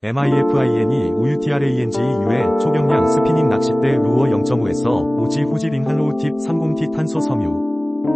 MIFIN이 UUTRANG 이후에 초경량 스피닝 낚싯대 루어 0.5에서 오지 후지링 할로우 팁 30T 탄소 섬유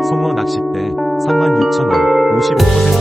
송어 낚싯대 36,000원 55%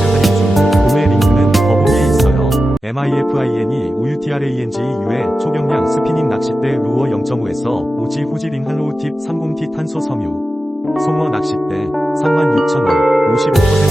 할인 중 구매 링크는 더보기에 있어요. MIFIN이 UUTRANG 이후에 초경량 스피닝 낚싯대 루어 0.5에서 오지 후지링 할로우 팁 30T 탄소 섬유 송어 낚싯대 36,000원 55%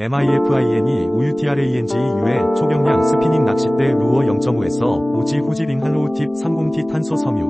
있어요. MIFIN이 UUTRANG 이후에 초경량 스피닝 낚싯대 루어 0.5에서 오지 후지링 할로우 팁 30T 탄소 섬유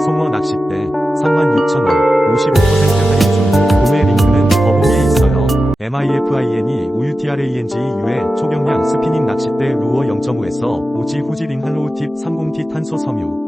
송어 낚싯대 36,000원 55% 할인 중 구매 링크는 더보기에 있어요. MIFIN이 UUTRANG 이후에 초경량 스피닝 낚싯대 루어 0.5에서 오지 후지링 할로우 팁 30T 탄소 섬유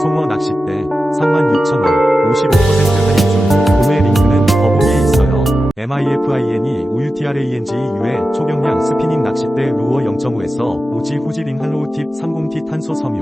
송어 낚싯대 36,000원 55% MIFIN이 UUTRANG 이후에 초경량 스피닝 낚싯대 루어 0.5에서 오지 후지링 할로우 팁 30T 탄소 섬유.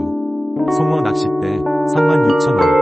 송어 낚싯대 36,000원. 55%